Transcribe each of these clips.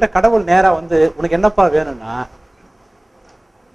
உங்ககிட்ட கடவுள் நேரா வந்து உனக்கு என்னப்பா வேணும்னா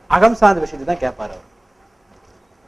அகம் சார்ந்த விஷயத்தை தான் கேட்பாரு அவர்.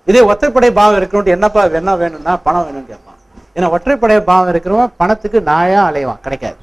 இதே ஒற்றைப்படை பாவம் இருக்கணும் என்னப்பா என்ன வேணும்னா பணம் வேணும்னு கேட்பான் ஏன்னா ஒற்றைப்படை பாவம் இருக்கிறவன் பணத்துக்கு நாயா அலைவான் கிடைக்காது.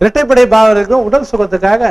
இரட்டைப்படை பாவம் இருக்கிறோம் உடல் சுகத்துக்காக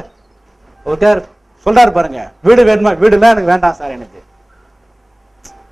ஒருத்தர் சொல்றாரு பாருங்க வீடு வேணுமா? வீடுலாம் எனக்கு வேண்டாம் சார் எனக்கு.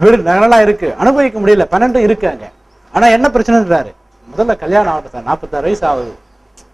வீடு நல்லா இருக்கு அனுபவிக்க முடியல பன்னெண்டும் இருக்கு அங்க. ஆனா என்ன பிரச்சனைன்றாரு? முதல்ல கல்யாணம் ஆகட்டும் சார் நாற்பத்தாறு வயசு ஆகுது.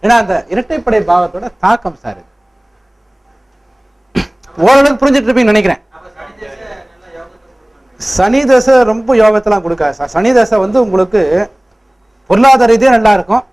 ஏன்னா அந்த இரட்டைப்படை பாவத்தோட தாக்கம் சார் ஓரளவுக்கு புரிஞ்சுட்டு இருப்பீங்கன்னு நினைக்கிறேன். சனி தசை ரொம்ப யோகத்தெல்லாம் கொடுக்காது சார் சனி தசை வந்து உங்களுக்கு பொருளாதார ரீதியாக நல்லா இருக்கும்.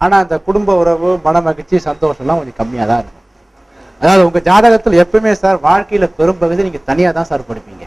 ஆனா அந்த குடும்ப உறவு மன மகிழ்ச்சி சந்தோஷம்லாம் கொஞ்சம் கம்மியாக தான் இருக்கும். அதாவது உங்கள் ஜாதகத்தில் எப்பவுமே சார் வாழ்க்கையில் பெரும்பகுதி நீங்கள் தனியாக தான் சார் படிப்பீங்க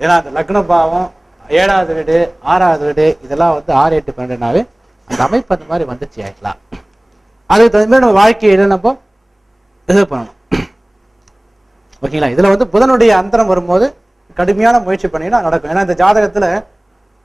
ஏன்னா அந்த லக்ன பாவம் ஏழாவது வீடு ஆறாவது வீடு இதெல்லாம் வந்து ஆறு எட்டு பன்னெண்டுனாவே அந்த அமைப்பு அந்த மாதிரி வந்துச்சு ஆயிக்கலாம் அதுக்கு தகுந்த மாதிரி நம்ம வாழ்க்கையில நம்ம இது பண்ணணும். ஓகேங்களா? இதுல வந்து புதனுடைய அந்தரம் வரும்போது கடுமையான முயற்சி பண்ணிங்கன்னா நடக்கும். ஏன்னா இந்த ஜாதகத்துல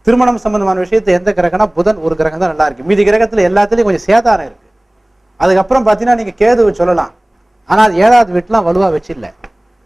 திருமணம் சம்பந்தமான விஷயத்தை எந்த கிரகம்னா புதன் ஒரு கிரகம் தான் நல்லா இருக்கு. மீதி கிரகத்துல எல்லாத்துலயும் கொஞ்சம் சேதாரம் இருக்கு. அதுக்கப்புறம் பார்த்தீங்கன்னா நீங்க கேதுவை சொல்லலாம். ஆனா அது ஏழாவது வீட்டுலாம் வலுவா வச்சு இல்ல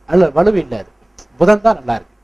அல்ல வலுவு இல்லை அது. புதன் தான் நல்லா இருக்கு.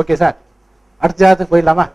Okay sir. அடுத்த ஜாதகத்துக்கு போயிடலாமா?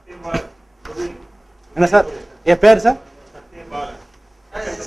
என்ன சார்? என் பேர் சார்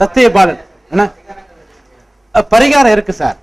சத்தியபாலன் என்ன? பரிகாரம் இருக்கு சார்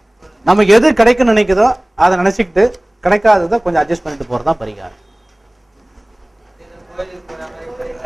நமக்கு எது கிடைக்கும்னு நினைக்குதோ அதை நினைச்சுக்கிட்டு கிடைக்காததை கொஞ்சம் அட்ஜஸ்ட் பண்ணிட்டு போறது தான் பரிகாரம்.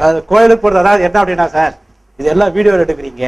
அது கோயிலுக்கு போறது அதாவது என்ன அப்படின்னா சார் இது எல்லாம் வீடியோ எடுக்கிறீங்க.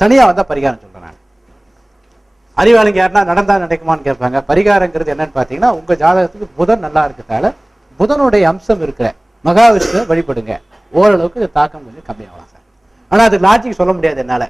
தனியா வந்தா பரிகாரம் சொல்றேன் நான். அறிவாளிங்க யாருன்னா நடந்தா நடக்குமான்னு கேட்பாங்க. பரிகாரங்கிறது என்னன்னு பாத்தீங்கன்னா உங்க ஜாதகத்துக்கு புதன் நல்லா இருக்கிறதால புதனுடைய அம்சம் இருக்கிற மகாவிஷ்ணு வழிபடுங்க. ஓரளவுக்கு இந்த தாக்கம் கொஞ்சம் கம்மியாகலாம் சார். ஆனா அது லாஜிக் சொல்ல முடியாது என்னால.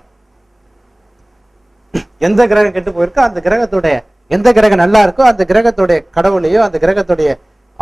எந்த கிரகம் கெட்டு போயிருக்கோ அந்த கிரகத்துடைய எந்த கிரகம் நல்லா இருக்கோ அந்த கிரகத்துடைய கடவுளையோ அந்த கிரகத்துடைய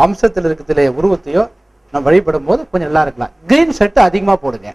அம்சத்தில் இருக்கிறதுல உருவத்தையோ நம்ம வழிபடும் போது கொஞ்சம் நல்லா இருக்கலாம். கிரீன் ஷர்ட் அதிகமா போடுங்க.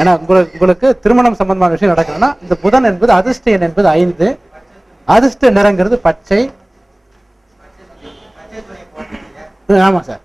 ஏன்னா உங்களுக்கு உங்களுக்கு திருமணம் சம்பந்தமான விஷயம் நடக்கணும்னா இந்த புதன் என்பது அதிர்ஷ்ட எண் என்பது ஐந்து. அதிர்ஷ்ட நிறங்கிறது பச்சை. ஆமாம் ஆமா சார்.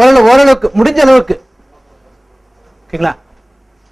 ஓரளவு ஓரளவுக்கு முடிஞ்ச அளவுக்கு. ஓகேங்களா?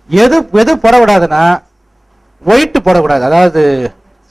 எது எது போடக்கூடாதுன்னா ஒயிட் போடக்கூடாது. அதாவது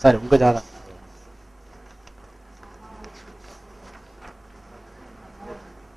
சாரி உங்க ஜாதகம்.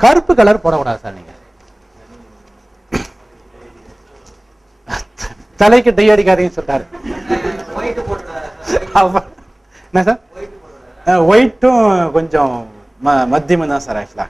கருப்பு கலர் போடக்கூடாது சார் நீங்க. தலைக்கு டை அடிக்காதீங்கன்னு சொல்றாரு. என்ன சார்? ஒயிட்டும் கொஞ்சம் ம தான் சார் ஆக்சுவலா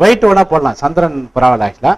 ஒயிட் வேணா போடலாம். சந்திரன் பரவாயில்ல ஆக்சுவலா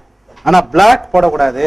ஆனா Black போடக்கூடாது.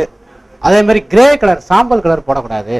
அதே மாதிரி கிரே கலர் சாம்பல் கலர் போடக்கூடாது.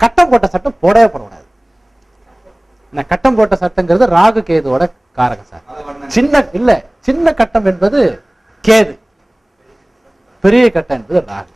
கட்டம் போட்ட சட்டம் போடவே போடக்கூடாது. இந்த கட்டம் போட்ட சட்டங்கிறது ராகு கேதுவோட காரகம் சார். சின்ன இல்ல சின்ன கட்டம் என்பது கேது. பெரிய கட்டம் என்பது ராகு.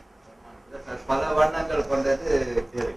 பல வண்ணங்கள் கொண்டது கேது.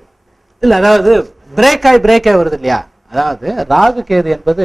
இல்ல அதாவது பிரேக் ஆகி பிரேக் ஆகி வருது இல்லையா? அதாவது ராகு கேது என்பது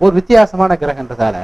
ஒரு வித்தியாசமான கிரகன்றதால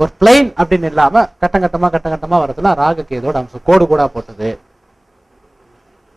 ஒரு பிளைன் அப்படின்னு இல்லாம கட்டம் கட்டமா கட்டம் கட்டமா வரதுலாம் ராகு கேதோட அம்சம். கோடு கூட போட்டது.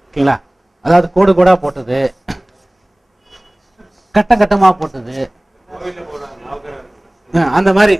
ஓகேங்களா? அதாவது கோடு கூடா போட்டது. கட்டம் கட்டமா போட்டது. அந்த மாதிரி.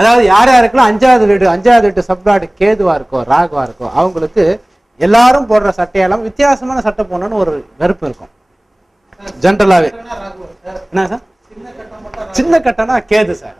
அதாவது யார் யாருக்கெல்லாம் அஞ்சாவது வீடு அஞ்சாவது வீட்டு சப்ளாடு கேதுவா இருக்கோ ராகுவா இருக்கோ அவங்களுக்கு எல்லாரும் போடுற சட்டையெல்லாம் வித்தியாசமான சட்டை போடணும்னு ஒரு வெறுப்பு இருக்கும். ஜென்ரலாவே என்ன சார்? சின்ன கட்டம்னா கேது சார்.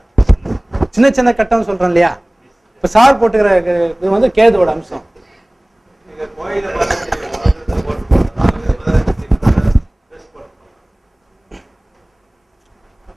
சின்ன சின்ன கட்டம் சொல்றேன் இல்லையா? இப்ப சார் போட்டுக்கிற இது வந்து கேதுவோட அம்சம்.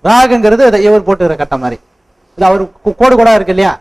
ராகுங்கிறது இதை இவர் போட்டுக்கிற கட்டம் மாதிரி. இது அவர் கோடு கூட இருக்கு இல்லையா?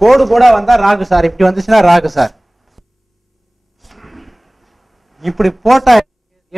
கோடு கூட வந்தா ராகு சார். இப்படி வந்துச்சுன்னா ராகு சார். இப்படி போட்டா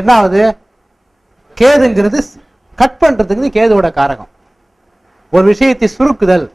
என்ன ஆகுது? கேதுங்கிறது கட் பண்றதுக்கு கேதுவோட காரகம். ஒரு விஷயத்தை சுருக்குதல்.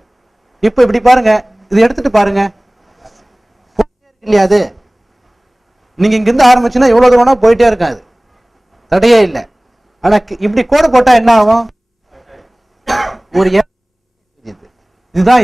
இப்ப இப்படி பாருங்க இது எடுத்துட்டு பாருங்க. இல்லையா அது? நீங்க இங்க இருந்து ஆரம்பிச்சுன்னா எவ்வளவு தூரம்னா போயிட்டே இருக்காது தடையே இல்லை. ஆனா இப்படி கோடு போட்டா என்ன ஆகும்? ஒரு இதுதான்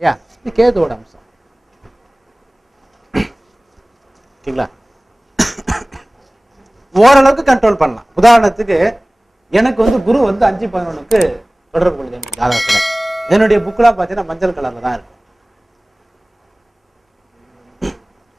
யா, கேதுவோட அம்சம். ஓகேங்களா? ஓரளவுக்கு கண்ட்ரோல் பண்ணலாம். உதாரணத்துக்கு எனக்கு வந்து குரு வந்து அஞ்சு பதினொன்னுக்கு தொடர்பு கொள்ளுது என் ஜாதகத்தில். என்னுடைய புக்கெலாம் பார்த்தீங்கன்னா மஞ்சள் கலரில் தான் இருக்கும்.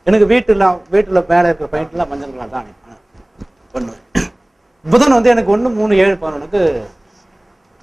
எனக்கு வீட்டுலாம் வீட்டில் மேலே இருக்கிற பெயிண்ட்லாம் மஞ்சள் கலர் தான் பண்ணுவேன் புதன் வந்து எனக்கு ஒன்று மூணு ஏழு பதினொன்றுக்கு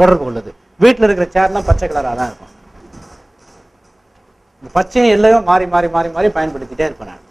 தொடர்பு கொள்ளுது. வீட்டில் இருக்கிற சேர்லாம் பச்சை கலராக தான் இருக்கும். இந்த பச்சையும் எல்லையும் மாறி மாறி மாறி மாறி பயன்படுத்திட்டே இருப்பேன் நான்.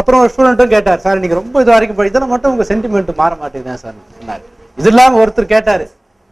அப்புறம் ஒரு ஸ்டூடெண்ட்டும் கேட்டார் சார் நீங்கள் ரொம்ப இது வரைக்கும் படித்தா மட்டும் உங்கள் சென்டிமெண்ட் மாற மாட்டேங்குதான் சார். சொன்னார். இது இல்லாமல் ஒருத்தர் கேட்டார்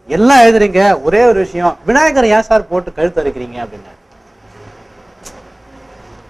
எல்லாம் எழுதுறீங்க ஒரே ஒரு விஷயம் விநாயகர் ஏன் சார் போட்டு கழுத்து அறுக்கிறீங்க அப்படின்னா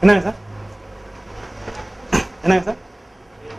என்னங்க சார்? என்னங்க சார்?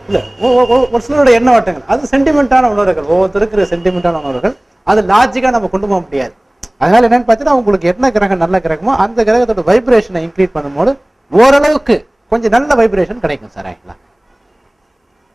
இல்லை ஒ- ஒரு சிலருடைய எண்ண வட்டங்கள் அது சென்டிமெண்டான உணர்வுகள். ஒவ்வொருத்தருக்கு சென்டிமெண்டான உணர்வுகள். அது லாஜிக்கா நம்ம கொண்டு போக முடியாது. அதனால என்னன்னு பார்த்தீங்கன்னா உங்களுக்கு என்ன கிரகம் நல்ல கிரகமோ அந்த கிரகத்தோட வைப்ரேஷனை இன்க்ரீட் பண்ணும்போது ஓரளவுக்கு கொஞ்சம் நல்ல வைப்ரேஷன் கிடைக்கும் சார். ஆக்சுவலா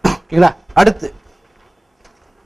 ஓகேங்களா? அடுத்து.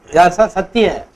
யார் சார்? சத்திய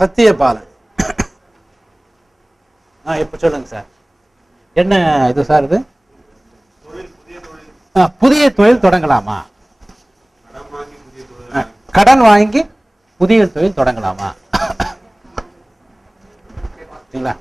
சத்தியபாலன். ஆ இப்போ சொல்லுங்க சார். என்ன இது சார் இது? புதிய தொழில் தொடங்கலாமா? கடன் வாங்கி புதிய தொழில் கடன் வாங்கி புதிய தொழில் தொடங்கலாமா? சரிங்களா?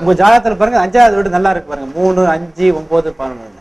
உங்க ஜாதகத்தில் பாருங்க அஞ்சாவது வீடு நல்லா இருக்கு பாருங்க. மூணு அஞ்சு ஒன்பது பதினொன்று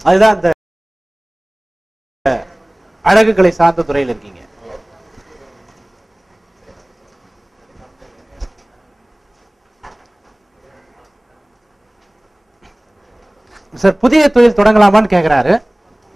அதுதான் அந்த அழகுகளை சார்ந்த துறையில் இருக்கீங்க. சார் புதிய தொழில் தொடங்கலாமான்னு கேக்குறாரு.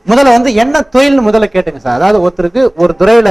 முதல்ல வந்து என்ன தொழில்னு முதல்ல கேட்டுங்க சார். அதாவது ஒருத்தருக்கு ஒரு துறையில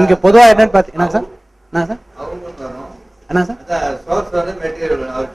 இங்க பொதுவா என்னன்னு பாத்தீங்கன்னா சார்? என்ன சார்? என்ன சார்?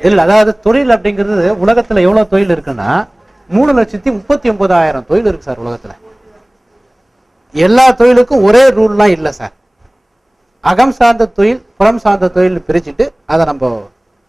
இல்ல அதாவது தொழில் அப்படிங்கிறது உலகத்துல எவ்வளவு தொழில் இருக்குன்னா மூணு லட்சத்தி முப்பத்தி ஒன்பதாயிரம் தொழில் இருக்கு சார் உலகத்துல. எல்லா தொழிலுக்கும் ஒரே ரூல்லாம் இல்ல சார். அகம் சார்ந்த தொழில் புறம் சார்ந்த தொழில் பிரிச்சுட்டு அதை நம்ம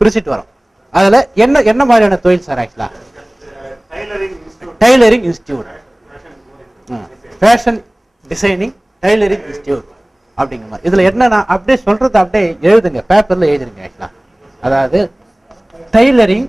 பிரிச்சுட்டு வரோம். அதுல என்ன என்ன மாதிரியான தொழில் sir actually tailoring institute fashion designing tailoring institute அப்படிங்கிற மாதிரி. இதுல என்னன்னா அப்படியே சொல்றது அப்படியே எழுதுங்க. பேப்பர்ல எழுதுங்க ஆக்சுவலா அதாவது டைலரிங்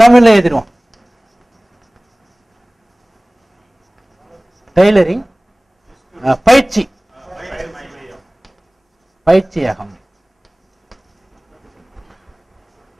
தமிழ்ல எழுதிடுவோம். டெய்லரிங் பயிற்சி. பயிற்சியாகும்.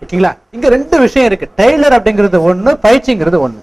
ஓகேங்களா? இங்க ரெண்டு விஷயம் இருக்கு. டெய்லர் அப்படிங்கிறது ஒண்ணு பயிற்சிங்கிறது ஒண்ணு.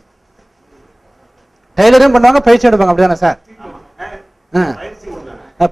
டெய்லரும் பண்ணுவாங்க பயிற்சி எடுப்பாங்க. அப்படிதானே சார்?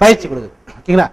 பயிற்சி கொடுக்குது ஓகேங்களா?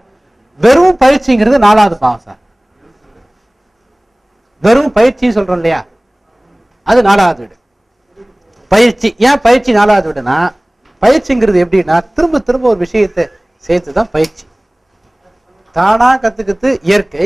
வெறும் பயிற்சிங்கிறது நாலாவது பாவம் சார். வெறும் பயிற்சி சொல்றோம் இல்லையா? அது நாலாவது வீடு. பயிற்சி ஏன் பயிற்சி நாலாவது வீடுனா பயிற்சிங்கிறது எப்படின்னா திரும்ப திரும்ப ஒரு விஷயத்தை சேர்த்து தான் பயிற்சி. தானா கத்துக்கிறது இயற்கை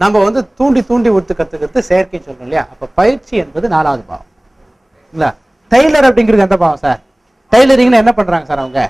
நம்ம வந்து தூண்டி தூண்டி விட்டு கத்துக்கிறது செயற்கைன்னு சொல்றோம் இல்லையா? அப்ப பயிற்சி என்பது நாலாவது பாவம். இல்ல டெய்லர் அப்படிங்கிறது எந்த பாவம் சார்? டெய்லரிங்ல என்ன பண்றாங்க சார் அவங்க?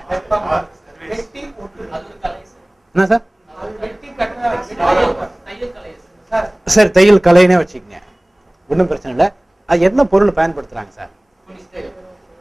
என்ன சார்? சரி தையல் கலைனே வச்சுக்கங்க. ஒன்றும் பிரச்சனை இல்லை. அது என்ன பொருள் பயன்படுத்துறாங்க சார்?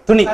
துணி.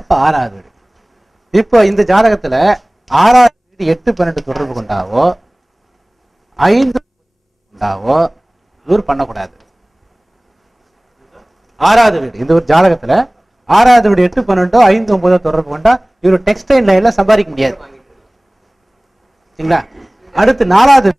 அப்ப ஆறாவது வீடு. இப்போ இந்த ஜாதகத்துல ஆறாவது வீடு எட்டு பன்னெண்டு தொடர்பு கொண்டாவோ ஐந்து கொண்டாவோ இவர் பண்ணக்கூடாது. ஆறாவது வீடு இந்த ஒரு ஜாதகத்துல ஆறாவது வீடு எட்டு பன்னெண்டோ ஐந்து ஒன்பதோ தொடர்பு கொண்டா இவர் டெக்ஸ்டைல் லைன்ல சம்பாதிக்க முடியாது. சரிங்களா? அடுத்து நாலாவது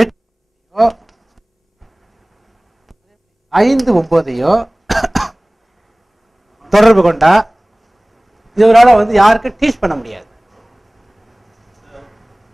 எட்டு ஐந்து ஒன்பதையோ தொடர்பு கொண்டா இவரால வந்து யாருக்கும் டீச் பண்ண முடியாது.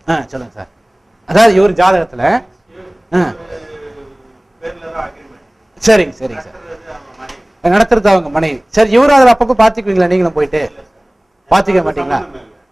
ஆ சொல்லுங்க சார். அதாவது இவர் ஜாதகத்துல சரிங்க சரிங்க சார். நடத்துறது அவங்க மனைவி. சரி இவரும் அதில் அப்பப்போ பார்த்துக்குவீங்களா நீங்களும் போயிட்டு. பார்த்துக்க மாட்டீங்களா?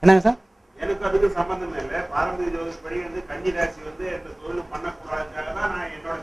என்னங்க சார்? எனக்கு அதுக்கு சம்பந்தம் இல்லை. பாரம்பரிய ஜோதிப்படி வந்து கன்னி ராசி வந்து இந்த தொழில் பண்ணக்கூடாதுக்காக தான் நான் என்னோட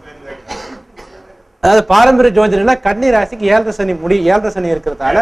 அதாவது பாரம்பரிய ஜோதிடர்ல கன்னி ராசிக்கு ஏழரை சனி முடி ஏழரை சனி இருக்கிறதால.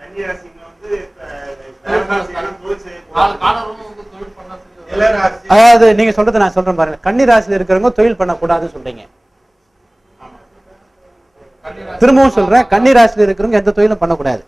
கன்னி ராசிங்க வந்து அஹ், பேரராசியெல்லாம் தொழில் செய்யக்கூடாது எல்லா ராசி அதாவது நீங்க சொல்றது நான் சொல்றேன் பாருங்க. கன்னி ராசியில இருக்கிறவங்க தொழில் பண்ணக்கூடாதுன்னு சொல்றீங்க. திரும்பவும் சொல்றேன் கன்னி ராசியில இருக்கிறவங்க எந்த தொழிலும் பண்ணக்கூடாது.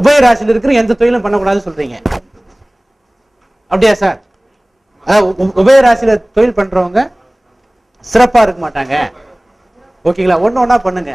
உபய ராசியில இருக்கிற எந்த தொழிலும் பண்ணக்கூடாதுன்னு சொல்றீங்க. அப்படியா சார்? உபய ராசியில தொழில் பண்றவங்க சிறப்பா இருக்க மாட்டாங்க. ஓகேங்களா? ஒண்ணு ஒண்ணா பண்ணுங்க.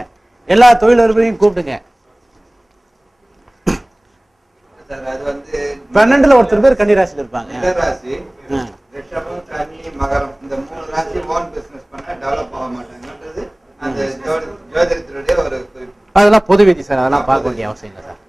எல்லா தொழிலதிபரையும் கூப்பிடுங்க. பன்னெண்டுல ஒருத்தர் பேர் கன்னிராசியில் இருப்பாங்க. டெவலப் ஆக மாட்டாங்கன்றது அந்த ஜோதிடத்தினுடைய ஒரு குறிப்பு. அதெல்லாம் பொது விதி சார் அதெல்லாம் பார்க்க வேண்டிய அவசியம் இல்லை சார்.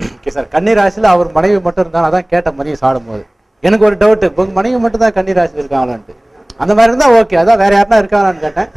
ஓகே சார் கன்னி ராசியில் அவர் மனைவி மட்டும் இருந்தாலும் அதான் கேட்ட மதியம் சாடும் போது எனக்கு ஒரு டவுட் உங்க மனைவி மட்டும் தான் கன்னி ராசியில் இருக்காங்களான்ட்டு. அந்த மாதிரி இருந்தா ஓகே அதான் வேற யாருனா இருக்காங்களான்னு கேட்டேன்.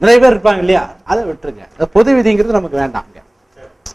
நிறைய பேர் இருப்பாங்க இல்லையா? அதை விட்டுருங்க. பொது விதிங்கிறது நமக்கு வேண்டாம்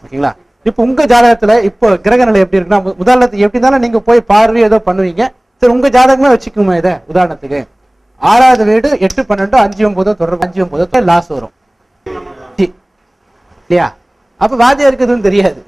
ஓகேங்களா? இப்போ உங்க ஜாதகத்துல இப்போ கிரக நிலை எப்படி இருக்குன்னா உதாரணத்துக்கு எப்படி இருந்தாலும் நீங்க போய் பார்வை ஏதோ பண்ணுவீங்க. சரி உங்க ஜாதகமே வச்சுக்குமா இதை உதாரணத்துக்கு. ஆறாவது வீடு எட்டு பன்னெண்டு அஞ்சு ஒன்பதோ தொடர்பு அஞ்சு ஒன்பதோ லாஸ் வரும். டி. இல்லையா? அப்ப வாத்தியாருக்கு இருக்குதுன்னு தெரியாது.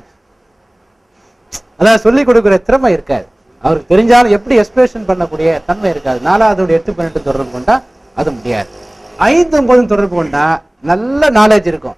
அதான் சொல்லிக் கொடுக்குற திறமை இருக்காது. அவருக்கு தெரிஞ்சாலும் எப்படி எக்ஸ்பிரஷன் பண்ணக்கூடிய தன்மை இருக்காது. நாலாவது எட்டு பன்னெண்டு தொடர்பு கொண்டா அது முடியாது. ஐந்து ஒன்பதும் தொடர்பு கொண்டா நல்ல நாலேஜ் இருக்கும்.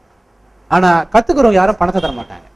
ஆனா கத்துக்கிறவங்க யாரும் பணத்தை தர மாட்டாங்க.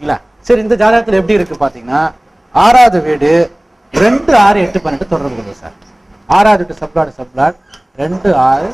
இல்ல? சரி இந்த ஜாதகத்துல எப்படி இருக்கு பாத்தீங்கன்னா ஆறாவது வீடு ரெண்டு ஆறு எட்டு பன்னெண்டு தொடர்பு கொண்டு சார். ஆறாவது வீட்டு சப்ளாட் சப்ளாட். ரெண்டு ஆறு.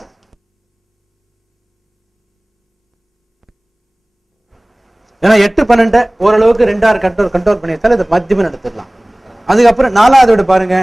ஏன்னா எட்டு பன்னெண்டு ஓரளவுக்கு ரெண்டாறு கண்ட்ரோல் கண்ட்ரோல் பண்ணியிருந்தாலும் இதை மத்தியமே எடுத்துடலாம் அதுக்கப்புறம் நாலாவது விட பாருங்க.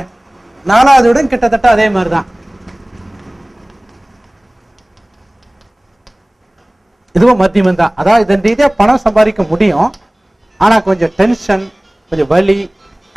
நாலாவது வீடும் கிட்டத்தட்ட அதே மாதிரி தான் இதுவும் மத்தியமம் தான். அதாவது இதன் ரீதியாக பணம் சம்பாதிக்க முடியும். ஆனா கொஞ்சம் டென்ஷன் கொஞ்சம் வலி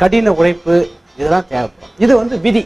கடின உழைப்பு இதெல்லாம் தேவைப்படும். இது வந்து விதி.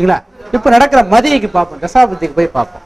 சரிங்களா இப்ப நடக்கிற மதியைக்கு பார்ப்போம். தசாபதிக்கு போய் பார்ப்போம்.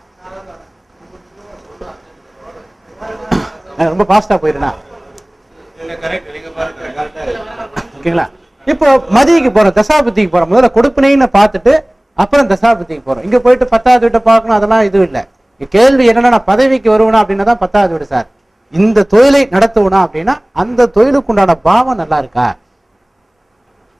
ரொம்ப ஃபாஸ்டா போயிருந்தா ஓகேங்களா? இப்போ மதியக்கு போறோம் தசாபதிக்கு போறோம். முதல்ல கொடுப்பினைன்னு பார்த்துட்டு அப்புறம் தசாபதிக்கு போறோம். இங்க போயிட்டு பத்தாவது வீட்டை பார்க்கணும் அதெல்லாம் இது இல்லை. கேள்வி என்னன்னா நான் பதவிக்கு வருவேனா அப்படின்னா தான் பத்தாவது வீடு சார். இந்த தொழிலை நடத்துவனா அப்படின்னா அந்த தொழிலுக்கு உண்டான பாவம் நல்லா இருக்கா?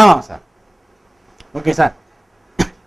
ஆமாம் சார். ஓகே சார்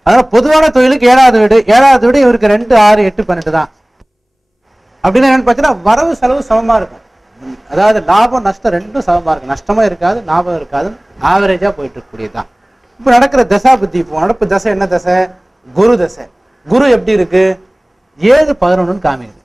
அதனால பொதுவான தொழிலுக்கு ஏழாவது வீடு ஏழாவது வீடு இவருக்கு ரெண்டு ஆறு எட்டு பன்னெண்டு தான். அப்படின்னு என்னன்னு பார்த்தீங்கன்னா வரவு செலவு சமமா இருக்கும். அதாவது லாபம் நஷ்டம் ரெண்டும் சமமா இருக்கும். நஷ்டமும் இருக்காது லாபம் இருக்காது. ஆவரேஜா போயிட்டு இருக்கக்கூடியதுதான் இப்போ நடக்கிற தசா புத்தி இப்போ நடப்பு தசை என்ன தசை? குரு தசை. குரு எப்படி இருக்கு? ஏழு பதினொன்னு காமிக்குது.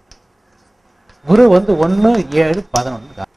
குரு வந்து ஒண்ணு ஏழு பதினொன்னு காமி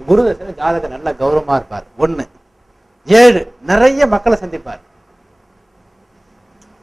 குரு தசையில ஜாதகம் நல்ல கௌரவமா இருப்பார். ஒண்ணு. ஏழு நிறைய மக்களை சந்திப்பார்.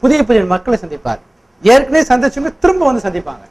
புதிய புதிய மக்களை சந்திப்பார். ஏற்கனவே சந்திச்சவங்க திரும்ப வந்து சந்திப்பாங்க.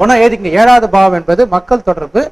ஒன்னா எழுதிக்கங்க ஏழாவது பாவம் என்பது மக்கள் தொடர்பு.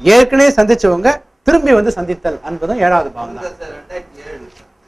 ஏற்கனவே சந்திச்சவங்க திரும்பி வந்து சந்தித்தல் என்பதும் ஏழாவது பாவம் தான்.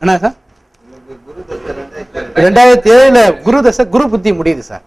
என்ன சார்? ரெண்டாயிரத்தி ஏழுல குரு தசை குரு புத்தி முடியுது சார்.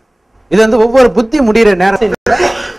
இது வந்து ஒவ்வொரு புத்தி முடியிற நேரத்தையும்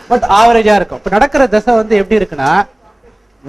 பட் ஆவரேஜா இருக்கும். இப்ப நடக்கிற தசை வந்து எப்படி இருக்குன்னா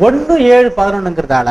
ஒண்ணு ஏழு பதினொன்னுங்கிறதால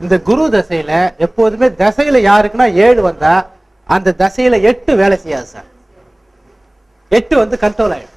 இந்த குரு தசையில எப்போதுமே தசையில யாருக்குன்னா ஏழு வந்தா அந்த தசையில எட்டு வேலை செய்யாது சார். எட்டு வந்து கண்ட்ரோல் ஆயிடும்.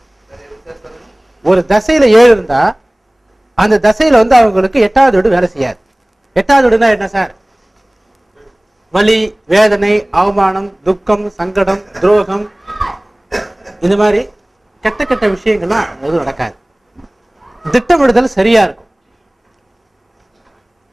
ஒரு தசையில ஏழு இருந்தா அந்த தசையில வந்து அவங்களுக்கு எட்டாவது வீடு வேலை செய்யாது. எட்டாவது வீடுனா என்ன சார்? வலி வேதனை அவமானம் துக்கம் சங்கடம் துரோகம் இந்த மாதிரி கெட்ட கெட்ட விஷயங்கள்லாம் எதுவும் நடக்காது. திட்டமிடுதல் சரியா இருக்கும்.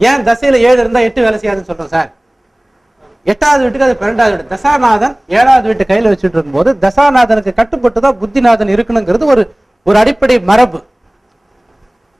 ஏன் தசையில ஏழு இருந்தா எட்டு வேலை செய்யாதுன்னு சொல்றோம் சார்? எட்டாவது வீட்டுக்கு அது பன்னெண்டாவது வீடு. தசாநாதன் ஏழாவது வீட்டு கையில வச்சுட்டு இருக்கும்போது தசாநாதனுக்கு கட்டுப்பட்டு தான் புத்திநாதன் இருக்கணுங்கிறது ஒரு ஒரு அடிப்படை மரபு.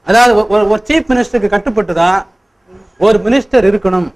அதாவது ஒரு ஒரு சீஃப் மினிஸ்டருக்கு கட்டுப்பட்டு தான் ஒரு மினிஸ்டர் இருக்கணும்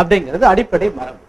அப்படிங்கிறது அடிப்படை மரபு.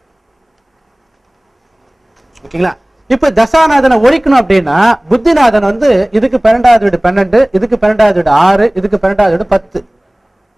ஓகேங்களா? இப்ப தசாநாதனை ஒழிக்கணும் அப்படின்னா புத்திநாதன் வந்து இதுக்கு பன்னெண்டாவது வீடு பன்னெண்டு இதுக்கு பன்னெண்டாவது வீடு ஆறு இதுக்கு பன்னெண்டாவது வீடு பத்து.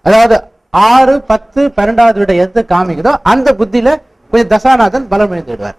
அதாவது ஆறு பத்து பன்னெண்டாவது விட எது காமிக்குதோ அந்த புத்தியில கொஞ்சம் தசாநாதன் பலம் விடுவார்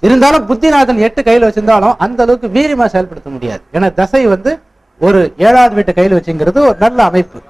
இருந்தாலும் புத்திநாதன் எட்டு கையில வச்சிருந்தாலும் அந்த அளவுக்கு வீரியமா செயல்படுத்த முடியாது. ஏன்னா தசை வந்து ஒரு ஏழாவது வீட்டு கையில வச்சுங்கிறது ஒரு நல்ல அமைப்பு.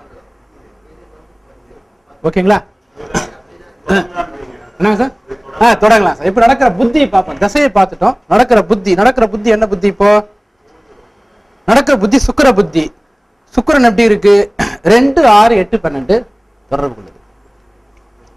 ஓகேங்களா? என்ன சார்? ஆ தொடங்கலாம் சார். இப்ப நடக்கிற புத்தியை பார்ப்போம். தசையை பார்த்துட்டோம். நடக்கிற புத்தி. நடக்கிற புத்தி என்ன புத்தி இப்போ? நடக்கிற புத்தி சுக்கிர புத்தி. சுக்கிரன் எப்படி இருக்கு? ரெண்டு ஆறு எட்டு பன்னெண்டு. தொடர்பு கொள்ளுது.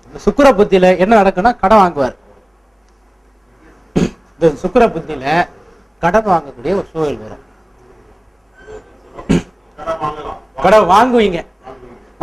இந்த சுக்கிர புத்தியில என்ன நடக்கும்னா கடன் வாங்குவார். இந்த சுக்கிர புத்தியில கடன் வாங்கக்கூடிய ஒரு சூழல் வரும். கடன் வாங்குவீங்க.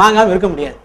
வாங்காம இருக்க முடியாது.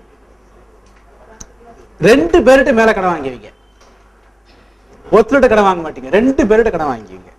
ரெண்டு பேருட்டு மேல கடன் வாங்குவீங்க ஒத்துலிட்ட கடன் வாங்க மாட்டீங்க. ரெண்டு பேருட்டு கடன் வாங்குவீங்க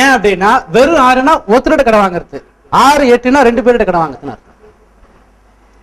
ஏன் அப்படின்னா வெறும் ஆறுனா ஒருத்தர்கிட்ட கடன் வாங்குறது. ஆறு எட்டுனா ரெண்டு பேருட்டு கடன் வாங்குறதுனா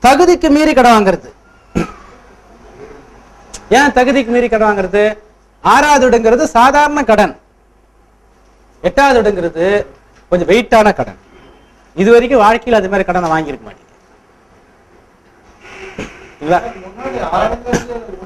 தகுதிக்கு மீறி கடன் வாங்குறது. ஏன் தகுதிக்கு மீறி கடன் வாங்குறது? ஆறாவது இடங்கிறது சாதாரண கடன். எட்டாவது இடங்கிறது கொஞ்சம் வெயிட்டான கடன். இது வரைக்கும் வாழ்க்கையில் அது மாதிரி கடனை வாங்கியிருக்க மாட்டேங்க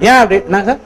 ஏன் அப்படி? என்ன சார்?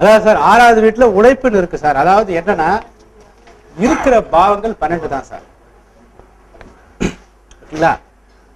அதாவது சார் ஆறாவது வீட்டுல உழைப்புன்னு இருக்கு சார். அதாவது என்னன்னா இருக்கிற பாவங்கள் பன்னெண்டு தான் சார். ஓகேங்களா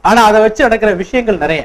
ஆனா அதை வச்சு நடக்கிற விஷயங்கள் நிறைய.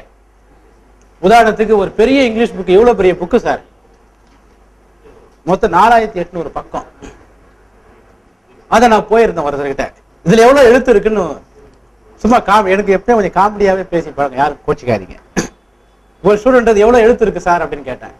உதாரணத்துக்கு ஒரு பெரிய இங்கிலீஷ் புக்கு எவ்வளவு பெரிய புக்கு சார் மொத்தம் நாலாயிரத்தி எட்நூறு பக்கம். அதை நான் போயிருந்தேன் ஒருத்தர்கிட்ட இதுல எவ்வளவு எழுத்து இருக்குன்னு சும்மா காம் எனக்கு எப்பயும் கொஞ்சம் காமெடியாவே பேசி பழங்க யாரும் கோச்சிக்காதீங்க. ஒரு ஸ்டூடெண்ட் அது எவ்வளவு எழுத்து இருக்கு சார் அப்படின்னு கேட்டேன்.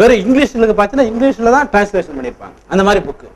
வெறும் இங்கிலீஷ்ல பார்த்தீங்கன்னா இங்கிலீஷ்ல தான் டிரான்ஸ்லேஷன் பண்ணியிருப்பாங்க. அந்த மாதிரி புக்கு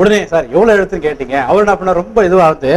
உடனே சார் எவ்வளவு எழுத்துன்னு கேட்டீங்க. அவர் என்ன பண்ண ரொம்ப இதுவாக வந்து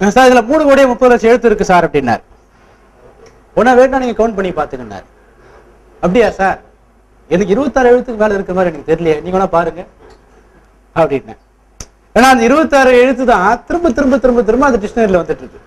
சார் இதுல மூணு கோடியே முப்பது லட்சம் எழுத்து இருக்கு சார் அப்படின்னார். உடனே வேணா நீங்க கவுண்ட் பண்ணி பாத்துக்கினார் அப்படியா சார்? எனக்கு இருபத்தாறு எழுத்துக்கு மேல இருக்கிற மாதிரி எனக்கு தெரியலையே. நீங்க வேணா பாருங்க. அப்படின்னேன். ஏன்னா அந்த இருபத்தாறு எழுத்து தான் திரும்ப திரும்ப திரும்ப திரும்ப அந்த டிக்ஷனரியில வந்துட்டு இருக்கு.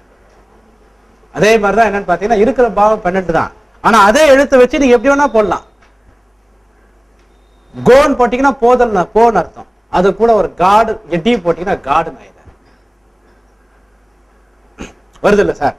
அதே மாதிரிதான் என்னன்னு பாத்தீங்கன்னா இருக்கிற பாவம் பன்னெண்டு தான். ஆனா அதே எழுத்தை வச்சு நீங்க எப்படி வேணா போடலாம். கோன் போட்டீங்கன்னா போதல் போன்னு அர்த்தம். அது கூட ஒரு காடு எட்டி போட்டீங்கன்னா காடுன்னு ஆயிடும் வருது இல்லை சார்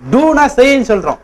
டூனா செய்ன்னு சொல்றோம்.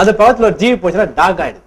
அது பக்கத்துல ஒரு ஜீவி போச்சுன்னா டாக் ஆயிடுது.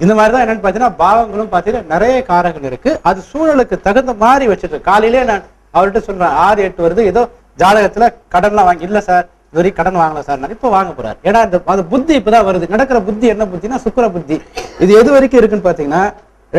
இந்த மாதிரி தான் என்னன்னு பார்த்தீங்கன்னா பாவங்களும் பார்த்தீங்கன்னா நிறைய காரங்கள் இருக்கு. அது சூழலுக்கு தகுந்த மாதிரி வச்சுட்டு காலையிலே நான் அவர்கிட்ட சொல்றேன் ஆறு எட்டு வருது. ஏதோ ஜாதகத்துல கடன்லாம் வாங்கி இல்லை சார் இது வரைக்கும் கடன் வாங்கல சார் நான் இப்போ வாங்க போறாரு. ஏன்னா இந்த அது புத்தி இப்பதான் வருது. நடக்கிற புத்தி என்ன புத்தினா சுக்கர புத்தி. இது எது வரைக்கும் இருக்குன்னு பாத்தீங்கன்னா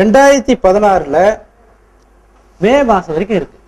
ரெண்டாயிரத்தி பதினாறுல மே மாசம் வரைக்கும் இருக்கு.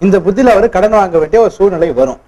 இந்த புத்தியில் அவர் கடன் வாங்க வேண்டிய ஒரு சூழ்நிலை வரும்.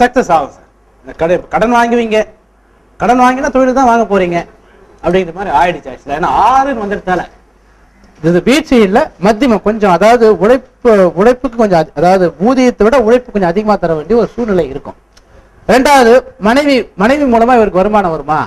சக்சஸ் ஆகும் சார் இந்த கடன் வாங்குவீங்க. கடன் வாங்கினா தொழில் தான் வாங்க போறீங்க. அப்படிங்கிற மாதிரி ஆயிடுச்சு ஆக்சுவலா ஏன்னா ஆறுன்னு வந்துட்டால. இது வீழ்ச்சி இல்ல மத்தியமம் கொஞ்சம் அதாவது உழைப்பு உழைப்புக்கு கொஞ்சம் அதாவது ஊதியத்தை விட உழைப்பு கொஞ்சம் அதிகமாக தர வேண்டிய ஒரு சூழ்நிலை இருக்கும். ரெண்டாவது மனைவி மனைவி மூலமாக இவருக்கு வருமானம் வருமா?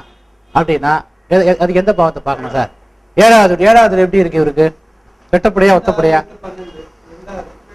அப்படின்னா அதுக்கு எந்த பாவத்தை பார்க்கணும் சார் ஏழாவது ஏழாவது எப்படி இருக்கு இவருக்கு? வெட்டப்படையா ஒத்தப்படையா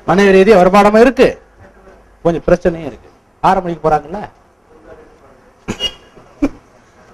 மனைவி ரீதியா வருமானமும் இருக்கு. கொஞ்சம் பிரச்சனையும் இருக்கு. ஆறு மணிக்கு போறாங்கல்ல?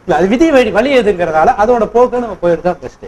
அது விதி வழி வழி எதுங்கிறதால அதோட போக்கு நம்ம போயிட்டு தான் பெஸ்ட்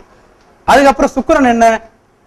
அதுக்கப்புறம் சுக்கரன் என்ன?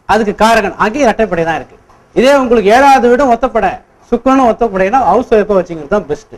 அதுக்கு காரகன். அங்கேயும் இரட்டைப்படை தான் இருக்கு. இதே உங்களுக்கு ஏழாவது வீடும் ஒத்தப்படை. சுக்கரனும் ஒத்தப்படைனா ஹவுஸ் ஒய்ஃபை வச்சுக்கிறது தான் பெஸ்ட்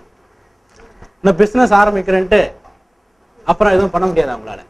இந்த பிஸ்னஸ் ஆரம்பிக்கிறேன்ட்டு அப்புறம் எதுவும் பண்ண முடியாது அவங்களால.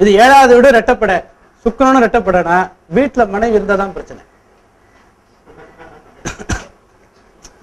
இது ஏழாவது வீடும் ரெட்டப்படை சுக்கரனும் ரெட்டப்படனா வீட்டில் மனைவி இருந்தால் தான் பிரச்சனை.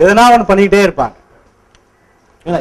எதனா ஒண்ணு பண்ணிக்கிட்டே இருப்பாங்க.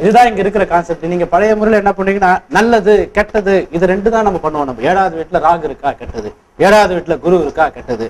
இதுதான் இங்க இருக்கிற கான்செப்ட் நீங்க பழைய முறையில என்ன பண்ணீங்கன்னா நல்லது கெட்டது இது ரெண்டு தான் நம்ம பண்ணுவோம். நம்ம ஏழாவது வீட்டில் ராகு இருக்கா கெட்டது. ஏழாவது வீட்டில் குரு இருக்கா கெட்டது.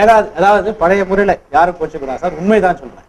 ஏழாவது அதாவது பழைய முறையில யாரும் போச்சுக்கூடாது சார் உண்மைதான் சொல்றேன்.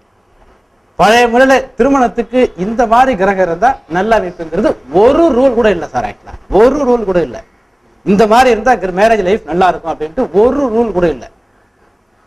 பழைய முறையில் திருமணத்துக்கு இந்த மாதிரி கிரகம் இருந்தால் நல்ல அமைப்புங்கிறது ஒரு ரூல் கூட இல்லை சார் ஆக்சுவலா ஒரு ரூல் கூட இல்லை. இந்த மாதிரி இருந்தா மேரேஜ் லைஃப் நல்லா இருக்கும் அப்படின்ட்டு ஒரு ரூல் கூட இல்லை.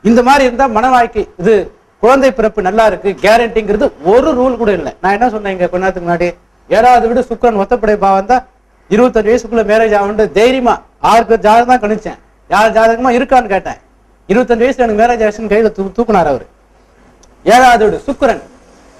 இந்த மாதிரி இருந்தா மன வாழ்க்கை இது குழந்தை பிறப்பு நல்லா இருக்கு கேரண்டிங்கிறது ஒரு ரூல் கூட இல்லை. நான் என்ன சொன்னேன் இங்க கொஞ்ச நேரத்துக்கு முன்னாடி? ஏழாவது வீடு சுக்கரன் ஒத்தப்படை பாவம் தான் இருபத்தஞ்சு வயசுக்குள்ள மேரேஜ் ஆகும்னு தைரியமா ஆறு பேர் ஜாதகம் தான் கணிச்சேன். யார் ஜாதகமா இருக்கான்னு கேட்டேன். இருபத்தஞ்சு வயசுல எனக்கு மேரேஜ் ஆச்சுன்னு கையில தூ தூக்குனார் அவர். ஏழாவது வீடு சுக்கரன்.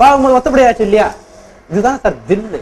பாவம் ஒத்தப்படை ஆச்சு இல்லையா? இதுதான் சார் தில்லு.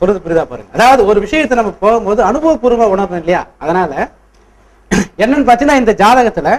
சொல்றது புரிதா பாருங்க. அதாவது ஒரு விஷயத்தை நம்ம போகும்போது அனுபவபூர்வமா உணரணும் இல்லையா? அதனால என்னன்னு பார்த்தீங்கன்னா இந்த ஜாதகத்துல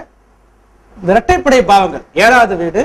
இந்த இரட்டைப்படை பாவங்கள் ஏழாவது வீடு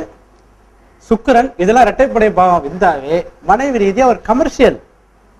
சுக்கிரன் இதெல்லாம் இரட்டைப்படை பாவம் இருந்தாவே மனைவி ரீதியா ஒரு கமர்ஷியல்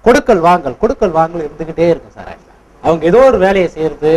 கொடுக்கல் வாங்கல் கொடுக்கல் வாங்கல் இருந்துகிட்டே இருக்கும் சார். அவங்க ஏதோ ஒரு வேலையை செய்யறது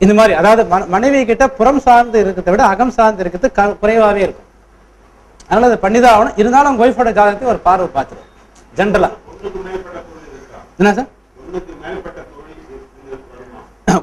இந்த மாதிரி அதாவது மன- மனைவி கிட்ட புறம் சார்ந்து இருக்கிறத விட அகம் சார்ந்து இருக்கிறது க- குறைவாவே இருக்கும். அதனால அதை பண்ணிதான் ஆகணும். இருந்தாலும் அவங்க ஒய்ஃபோட ஜாதகத்தை ஒரு பார்வை பார்த்துருவோம் ஜென்ரலா ஒண்ணுக்கு மேற்பட்ட தொழில் இருக்கா என்ன சார்?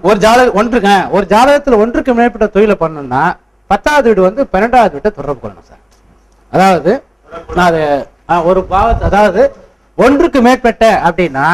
ஒரு ஜாதக ஒன்றுங்க ஒரு ஜாதகத்துல ஒன்றுக்கு மேற்பட்ட தொழிலை பண்ணணும்னா பத்தாவது வீடு வந்து பன்னெண்டாவது வீட்டை தொடர்பு கொள்ளணும் சார். அதாவது நான் அது ஒரு பாவத்தை அதாவது ஒன்றுக்கு மேற்பட்ட அப்படின்னா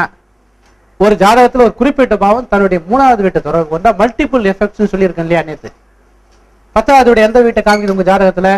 ஒரு ஜாதகத்துல ஒரு குறிப்பிட்ட பாவம் தன்னுடைய மூணாவது வீட்டை தொடர்பு கொண்டா மல்டிபிள் எஃபெக்ட்ஸ் சொல்லியிருக்கேன் இல்லையா நேத்து. பத்தாவது வீடு எந்த வீட்டை காமிக்குது உங்க ஜாதகத்துல?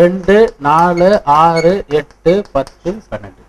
ரெண்டு நாலு ஆறு எட்டு பத்து பன்னெண்டு.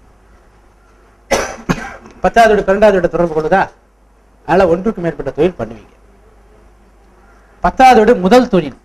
பத்தாவது வீடு பன்னெண்டாவது வீடு தொடர்பு கொள்ளுதா? அதனால ஒன்றுக்கு மேற்பட்ட தொழில் பண்ணுவீங்க. பத்தாவது வீடு முதல் தொழில்.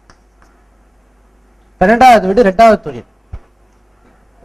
பன்னெண்டாவது வீடு ரெண்டாவது தொழில்.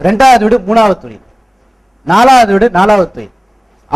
ரெண்டாவது வீடு மூணாவது தொழில். நாலாவது வீடு நாலாவது தொழில்.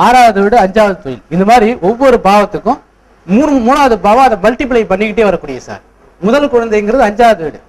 ஆறாவது வீடு அஞ்சாவது தொழில். இந்த மாதிரி ஒவ்வொரு பாவத்துக்கும் மூணு மூணாவது பாவம் அதை மல்டிப்ளை பண்ணிக்கிட்டே வரக்கூடிய சார். முதல் குழந்தைங்கிறது அஞ்சாவது வீடு.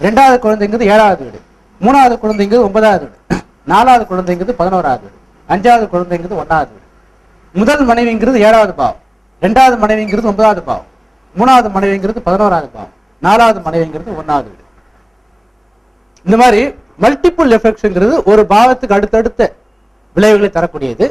ரெண்டாவது குழந்தைங்கிறது ஏழாவது வீடு. மூணாவது குழந்தைங்கிறது ஒன்பதாவது வீடு. நாலாவது குழந்தைங்கிறது பதினோராவது வீடு. அஞ்சாவது குழந்தைங்கிறது ஒன்றாவது வீடு. முதல் மனைவிங்கிறது ஏழாவது பாவம். ரெண்டாவது மனைவிங்கிறது ஒன்பதாவது பாவம். மூணாவது மனைவிங்கிறது பதினோராவது பாவம். நாலாவது மனைவிங்கிறது ஒன்றாவது வீடு. இந்த மாதிரி மல்டிபிள் எஃபெக்ட்ஸ்ங்கிறது ஒரு பாவத்துக்கு அடுத்தடுத்த விளைவுகளை தரக்கூடியது.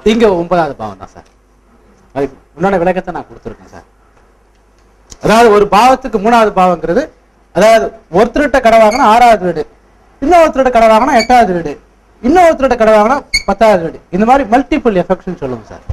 இது இங்க ஒன்பதாவது பாவம் தான் சார். அதுக்கு உண்டான விளக்கத்தை நான் கொடுத்துருக்கேன் சார். அதாவது ஒரு பாவத்துக்கு மூணாவது பாவங்கிறது அதாவது ஒருத்தர்கிட்ட கடை வாங்கினா ஆறாவது வீடு இன்னொருத்தரோட கடை வாங்கினா எட்டாவது வீடு இன்னொருத்தரோட கடை வாங்கினா பத்தாவது வீடு. இந்த மாதிரி மல்டிபிள் எஃபெக்ட்ஸ்னு சொல்லுங்க சார்.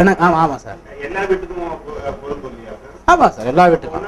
என்ன ஆமா ஆமா சார். எல்லா வீட்டுக்கும் சார் ஆமா சார் எல்லா வீட்டுக்கும்.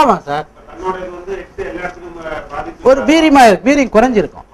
ஆமா சார். ஒரு வீரியமா இருக்கு வீரியம் குறைஞ்சிருக்கும்.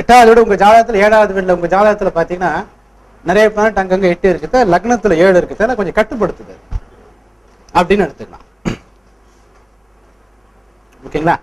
எட்டாவது வீடு உங்க ஜாதகத்துல ஏழாவது வீடுல உங்க ஜாதகத்துல பாத்தீங்கன்னா நிறைய பிளானட் அங்கங்க எட்டு இருக்குது. லக்னத்துல ஏழு இருக்குது. கொஞ்சம் கட்டுப்படுத்துது அப்படின்னு எடுத்துக்கலாம். ஓகேங்களா?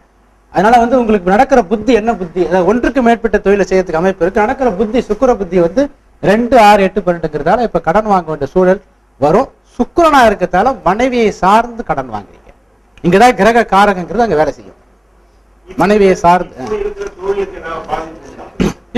அதனால வந்து உங்களுக்கு நடக்கிற புத்தி என்ன புத்தி? அதாவது ஒன்றுக்கு மேற்பட்ட தொழிலை செய்யறதுக்கு அமைப்பு இருக்கு. நடக்கிற புத்தி சுக்கிர புத்தி வந்து ரெண்டு ஆறு எட்டு பன்னெண்டுங்கிறதால இப்ப கடன் வாங்க வேண்டிய சூழல் வரும். சுக்கரனா இருக்கிறதால மனைவியை சார்ந்து கடன் வாங்குறீங்க. இங்கதான் கிரக காரகங்கிறது அங்க வேலை செய்யும். மனைவியை சார்ந்து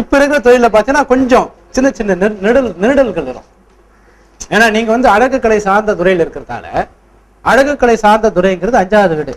இப்ப இருக்கிற தொழில பாத்தீங்கன்னா கொஞ்சம் சின்ன சின்ன நெடல் நெருடல் நெருடல்கள் வரும். ஏன்னா நீங்க வந்து அழகுக்கலை சார்ந்த துறையில இருக்கிறதால அழகுக்கலை சார்ந்த துறைங்கிறது அஞ்சாவது வீடு.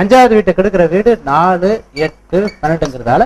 அஞ்சாவது வீட்டை கெடுக்கிற வீடு நாலு எட்டு பன்னெண்டுங்கிறதால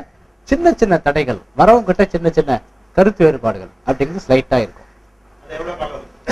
சின்ன சின்ன தடைகள் வரவங்க கிட்ட சின்ன சின்ன கருத்து வேறுபாடுகள் அப்படிங்கிறது ஸ்லைட்டா இருக்கும்.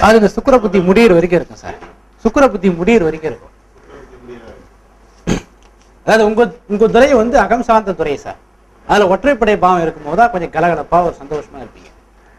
அது இந்த சுக்கர புத்தி முடியிற வரைக்கும் இருக்கும் சார். சுக்கர புத்தி முடியிற வரைக்கும் இருக்கும். அதாவது உங்க உங்க துறை வந்து அகம் சார்ந்த துறை சார். அதில் ஒற்றைப்படை பாவம் இருக்கும்போது தான் கொஞ்சம் கலகலப்பாக ஒரு சந்தோஷமா இருப்பீங்க.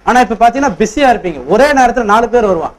ஆனால் இப்போ பார்த்தீங்கன்னா பிஸியா இருப்பீங்க. ஒரே நேரத்தில் நாலு பேர் வருவான்.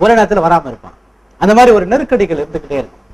ஒரே நேரத்தில் வராம இருப்பான். அந்த மாதிரி ஒரு நெருக்கடிகள் இருந்துக்கிட்டே இருக்கும்.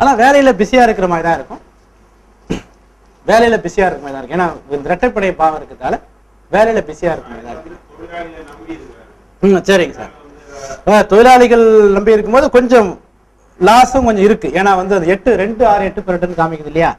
ஆனால் வேலையில் பிஸியா இருக்கிற மாதிரி தான் இருக்கும். வேலையில பிஸியா இருக்கிற மாதிரி தான் இருக்கும். ஏன்னா இந்த இரட்டைப்படை பாவம் இருக்கிறதால வேலையில பிஸியாக இருக்கிற மாதிரி தான் இருக்கும். ம் சரிங்க சார். ஆ, தொழிலாளிகள் நம்பி இருக்கும்போது கொஞ்சம் லாஸும் கொஞ்சம் இருக்கு. ஏன்னா வந்து அது எட்டு ரெண்டு ஆறு எட்டு பன்னெண்டுன்னு காமிக்குது இல்லையா?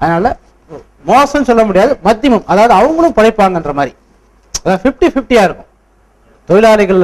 அதனால மோசம் சொல்ல முடியாது மத்தியமம் அதாவது அவங்களும் படைப்பாங்கன்ற மாதிரி. அதாவது ஃபிஃப்டி ஃபிஃப்டியா இருக்கும். தொழிலாளிகள்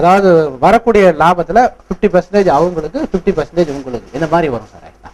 அதாவது வரக்கூடிய லாபத்துல ஃபிஃப்டி பர்சன்டேஜ் அவங்களுக்கு ஃபிஃப்டி பர்சன்டேஜ் உங்களுக்கு. இந்த மாதிரி வரும் சார்? actually.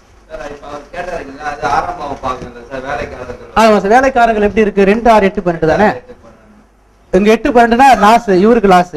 சார் வேலைக்காரர்கள். எப்படி இருக்கு? ரெண்டு ஆறு எட்டு பன்னெண்டு தானே. இங்க எட்டு பன்னெண்டுனா லாஸ் இவருக்கு லாஸ்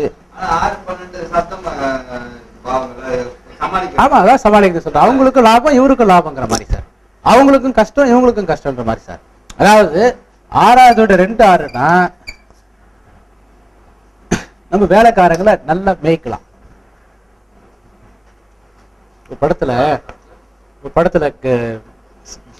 ஆமா அதான் சமாளிக்க சொல்றேன். அவங்களுக்கும் லாபம் இவருக்கும் லாபங்கிற மாதிரி சார். அவங்களுக்கும் கஷ்டம் இவங்களுக்கும் கஷ்டம்ன்ற மாதிரி சார். அதாவது ஆறாவதோட ரெண்டு ஆறுனா நம்ம வேலைக்காரங்களை நல்லா மேய்க்கலாம். படத்துல படத்துல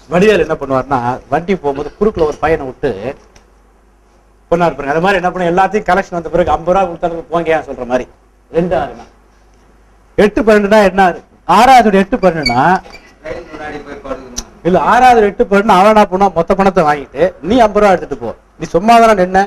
வடிவேல் என்ன பண்ணுவார்னா வண்டி போகும்போது குறுக்குல ஒரு பையனை விட்டு பொண்ணா இருப்பாங்க அது மாதிரி என்ன பண்ண எல்லாத்தையும் கலெக்ஷன் வந்த பிறகு ஐம்பது ரூபா கொடுத்தாலும் போங்க சொல்ற மாதிரி. ரெண்டு ஆறுனா எட்டு பன்னெண்டுனா என்ன ஆறாவது எட்டு பன்னெண்டுனா ரயில் முன்னாடி போய் படுக்கணும் இல்ல ஆறாவது எட்டு பன்னெண்டு அவனா போனா மொத்த பணத்தை வாங்கிட்டு நீ ஐம்பது ரூபா எடுத்துட்டு போ. நீ சும்மா தானே நின்ன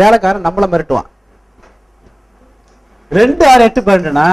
வேலைக்காரன் நம்மள மிரட்டுவான். ரெண்டு ஆறு எட்டு பன்னெண்டுனா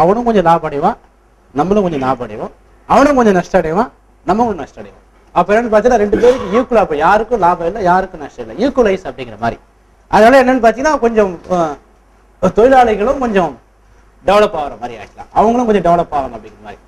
அவனும் கொஞ்சம் லாபம் அடைவான் நம்மளும் கொஞ்சம் லாபம் அடைவோம். அவனும் கொஞ்சம் நஷ்டம் அடைவான் நம்ம கொஞ்சம் நஷ்டம் அடைவோம். அப்ப என்னன்னு பார்த்தீங்கன்னா ரெண்டு பேருக்கு ஈக்குவலா அப்ப யாருக்கும் லாபம் இல்லை யாருக்கும் நஷ்டம் இல்லை. ஈக்குவலைஸ் அப்படிங்கிற மாதிரி. அதனால என்னன்னு பார்த்தீங்கன்னா கொஞ்சம் தொழிலாளிகளும் கொஞ்சம் டெவலப் ஆகிற மாதிரி ஆக்கலாம் அவங்களும் கொஞ்சம் டெவலப் ஆகணும் அப்படிங்கிற மாதிரி.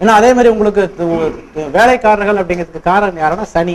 ஏன்னா அதே மாதிரி உங்களுக்கு வேலைக்காரர்கள் அப்படிங்கிறதுக்கு காரணம் யாருன்னா சனி.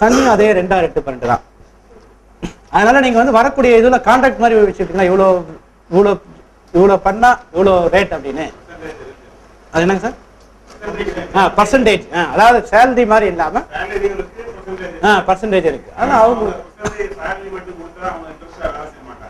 சனியும் அதே ரெண்டா எட்டு பன்னெண்டு தான். அதனால நீங்க வந்து வரக்கூடிய இதுல கான்ட்ராக்ட் மாதிரி வச்சுக்கிட்டீங்களா இவ்வளோ இவ்வளோ இவ்வளோ பண்ணா இவ்வளோ ரேட் அப்படின்னு. அது என்னங்க சார்? ஆ பர்சன்டேஜ் அதாவது சேலரி மாதிரி இல்லாம. ஆ பர்சன்டேஜ் இருக்கு. ஆனா அவங்க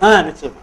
ஆ நிச்சயமா.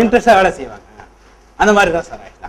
இன்ட்ரெஸ்டா வேலை செய்வாங்க. அந்த மாதிரி தான் சார்.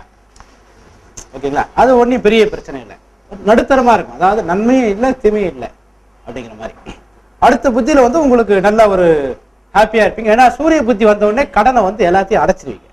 ஓகேங்களா? அது ஒன்றும் பெரிய பிரச்சனை இல்லை. நடுத்தரமா இருக்கும். அதாவது நன்மையும் இல்லை தீமையும் இல்லை அப்படிங்கிற மாதிரி. அடுத்த புத்தியில வந்து உங்களுக்கு நல்ல ஒரு ஹாப்பியா இருப்பீங்க. ஏன்னா சூரிய புத்தி வந்த உடனே கடனை வந்து எல்லாத்தையும் அடைச்சிருவீங்க.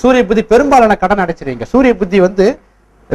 சூரிய புத்தி பெரும்பாலான கடன் அடைச்சிருவீங்க. சூரிய புத்தி வந்து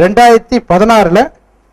ரெண்டாயிரத்தி பதினாறுல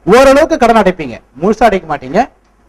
ஓரளவுக்கு கடன் அடைப்பீங்க. முழுசாக அடைக்க மாட்டீங்க.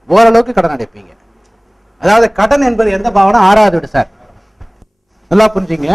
ஓரளவுக்கு கடன் அடைப்பீங்க. அதாவது கடன் என்பது எந்த பாவனை? ஆறாவது வீடு சார். நல்லா புரிஞ்சுங்க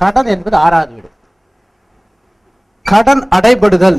கடன் என்பது ஆறாவது வீடு கடன் அடைபடுதல்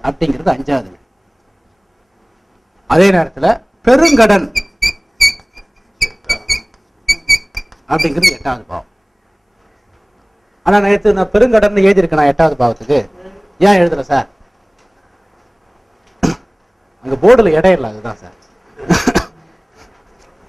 அப்படிங்கிறது அஞ்சாவது வீடு அதே நேரத்துல பெருங்கடன் அப்படிங்கிறது எட்டாவது பாவம். ஆனா நேற்று நான் பெருங்கடன் எழுதியிருக்கேன் நான் எட்டாவது பாவத்துக்கு. ஏன் எழுதல சார்? அங்க போர்டுல இடம் இல்லை அதுதான் சார்.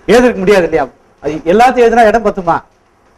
எழுதிருக்க முடியாது இல்லையா? எல்லாத்தையும் எழுதினா இடம் பத்துமா?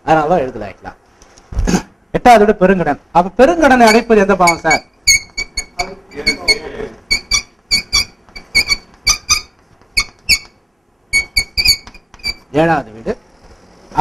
அதனாலதான் எழுதல ஆக்கலாம் எட்டாவது விட பெருங்கடன். அப்ப பெருங்கடனை அடைப்பது எந்த பாவம் சார்? ஏழாவது வீடு.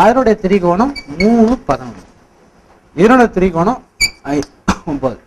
அதனுடைய திரிகோணம் மூணு பதினொன்று. இதனுடைய திரிகோணம் ஒன்பது.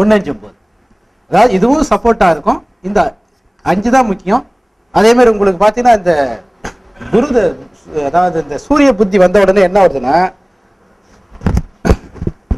ஒன்னஞ்சு ஒன்பது அதாவது இதுவும் சப்போர்ட்டா இருக்கும். இந்த அஞ்சு தான் முக்கியம். அதே மாதிரி உங்களுக்கு பார்த்தீங்கன்னா இந்த குருத அதாவது இந்த சூரிய புத்தி வந்த உடனே என்ன வருதுன்னா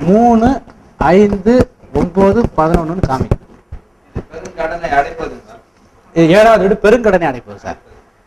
மூணு ஐந்து ஒன்பது பதினொன்றுன்னு காமிக்கும். இது பெருங்கடனை இது ஏழாவது வீடு பெருங்கடனை அடைப்பது சார்.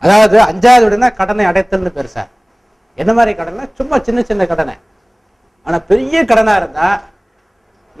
அதாவது அஞ்சாவது வீடுனா கடனை அடைத்தல்னு பேர் சார். என்ன மாதிரி கடனை சும்மா சின்ன சின்ன கடனை. ஆனா பெரிய கடனா இருந்தா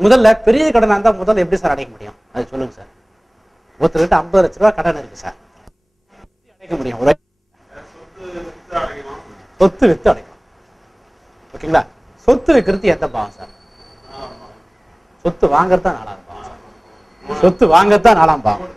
முதல்ல பெரிய கடனா இருந்தா முதல்ல எப்படி சார் அடைக்க முடியும்? அது சொல்லுங்க சார். ஒருத்தர்கிட்ட ஐம்பது லட்ச ரூபாய் கடன் இருக்கு சார். அடைக்க முடியும்? ஒரு சொத்து வித்து அடைக்கலாம் ஓகேங்களா? சொத்து வைக்கிறது எந்த பாவம் சார் சொத்து வாங்கறதுதான் நாலாம் பாவம் சொத்து வாங்கத்தான் நாலாம் பாவம்.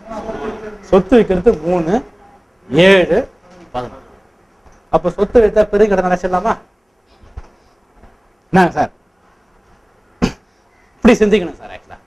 சொத்து வைக்கிறது மூணு ஏழு பதினொன்று. அப்ப சொத்து வித்தா பெருங்கடன் நினைச்சிடலாமா என்ன சார்? இப்படி சிந்திக்கணும் சார் ஆக்சுவலா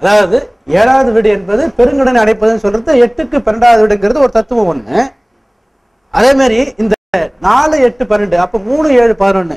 அதாவது ஏழாவது வீடு என்பது பெருங்கடன் அடைப்பதுன்னு சொல்றது எட்டுக்கு பன்னெண்டாவது வீடுங்கிறது ஒரு தத்துவம் ஒண்ணு. அதே மாதிரி இந்த நாலு எட்டு பன்னெண்டு அப்ப மூணு ஏழு பதினொன்னு.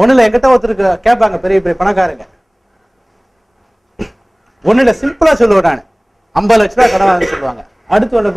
ஒண்ணுல எங்கிட்ட ஒருத்தருக்கு கேட்பாங்க பெரிய பெரிய பணக்காரங்க. ஒண்ணுல சிம்பிளா சொல்லுவேன் நான். ஐம்பது லட்ச ரூபாய் கடன் வாங்க சொல்லுவாங்க. அடுத்து உள்ள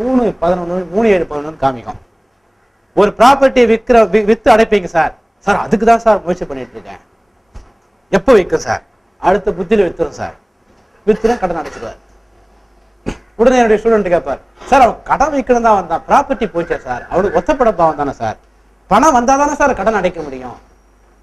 மூணு பதினொன்று மூணு ஏழு பதினொன்று காமிக்கும். ஒரு ப்ராப்பர்ட்டி விற்கிற வித்து அடைப்பீங்க சார். சார் அதுக்கு தான் சார் முயற்சி பண்ணிட்டு இருக்கேன். எப்போ விற்கும் சார்? அடுத்த புத்தியில் வித்துரும் சார். வித்துனா கடன் அடைச்சிடுவார் உடனே என்னுடைய ஸ்டூடெண்ட் கேட்பார் சார் அவன் கடன் வைக்கணும் தான் வந்தான் ப்ராப்பர்ட்டி போச்சே சார். அவனுக்கு ஒத்தப்பட பாவம் தானே சார். பணம் வந்தா தானே சார் கடன் அடைக்க முடியும்.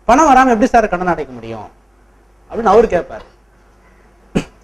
பணம் வராம எப்படி சார் கடன் அடைக்க முடியும்? அப்படின்னு அவரு கேட்பார்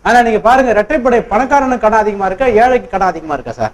ஆனா நீங்க பாருங்க ரெட்டைப்படை பணக்காரனுக்கு கடன் அதிகமா இருக்கா ஏழைக்கு கடன் அதிகமா இருக்கா சார்?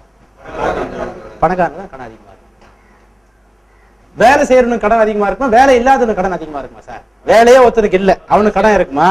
பணக்காரனுக்கு தான் கடன் அதிகமா இருக்கும் வேலை செய்யறவனுக்கு கடன் அதிகமா இருக்குமா? வேலை இல்லாதவனுக்கு கடன் அதிகமா இருக்குமா சார்? வேலையே ஒருத்தனுக்கு இல்லை அவனுக்கு கடன் இருக்குமா?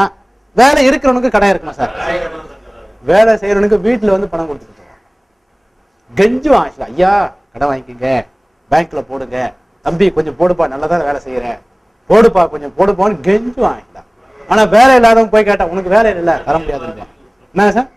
வேலை இருக்கிறவனுக்கு கடன் இருக்குமா சார்? வேலை செய்யறவனுக்கு வீட்டுல வந்து பணம் கொடுத்துட்டு கெஞ்சும் கெஞ்சுவான் ஐயா கடன் வாங்கிக்கோங்க. பேங்க்ல போடுங்க. தம்பி கொஞ்சம் போடுப்பா நல்லதா வேலை செய்யறேன் போடுப்பா கொஞ்சம் போடுப்பான்னு கெஞ்சுவான் actually. ஆனா வேலை இல்லாதவங்க போய் கேட்டா உனக்கு வேலை இல்ல தர முடியாதுன்னு என்ன சார்?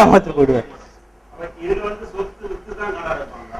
ஏமாத்து போயிடுவேன்.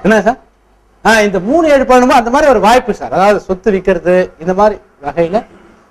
என்ன சார்? ஆ இந்த மூணு ஏழு பண்ணணுமோ அந்த மாதிரி ஒரு வாய்ப்பு சார். அதாவது சொத்து விற்கிறது இந்த மாதிரி வகையில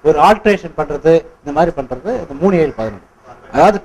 ஒரு ஆல்ட்ரேஷன் பண்றது இந்த மாதிரி பண்றது இந்த மூணு ஏழு பதினொன்று அதாவது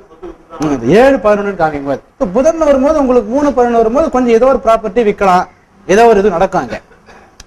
ஏழு பதினொன்று காமிக்கும் போது இப்போ புதன் வரும்போது உங்களுக்கு மூணு பதினொன்று வரும்போது கொஞ்சம் ஏதோ ஒரு ப்ராப்பர்ட்டி விற்கலாம் ஏதோ ஒரு இது நடக்கும் அங்க.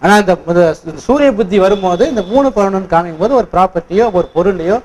ஆனா இந்த சூரிய புத்தி வரும்போது இந்த மூணு பதினொன்று காமிக்கும் போது ஒரு ப்ராப்பர்ட்டியோ ஒரு பொருளையோ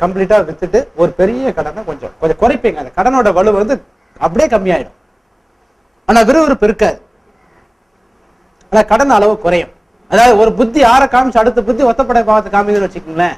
கம்ப்ளீட்டா வித்துட்டு ஒரு பெரிய கடனை கொஞ்சம் கொஞ்சம் குறைப்பீங்க. அந்த கடனோட வலு வந்து அப்படியே கம்மியாயிடும். ஆனா விறுவிறுப்பு இருக்காது ஆனா கடன் அளவு குறையும். அதாவது ஒரு புத்தி ஆற காமிச்சு அடுத்த புத்தி ஒத்தப்படை பாவத்தை காமிதுன்னு வச்சுக்கோங்களேன்.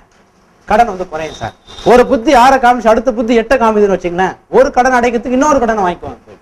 கடன் வந்து குறையும் சார். ஒரு புத்தி ஆறை காமிச்சு அடுத்த புத்தி எட்டை காமிதுன்னு வச்சுங்களேன் ஒரு கடன் அடைக்கிறதுக்கு இன்னொரு கடனை வாங்கிக்குவாங்க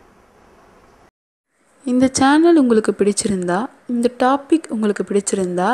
இந்த சேனல் உங்களுக்கு பிடிச்சிருந்தா இந்த டாபிக் உங்களுக்கு பிடிச்சிருந்தா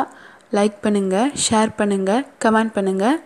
லைக் பண்ணுங்கள் ஷேர் பண்ணுங்கள் கமெண்ட் பண்ணுங்கள்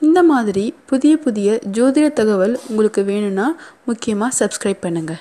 இந்த மாதிரி புதிய புதிய ஜோதிட தகவல் உங்களுக்கு வேணும்னா முக்கியமாக சப்ஸ்கிரைப் பண்ணுங்கள்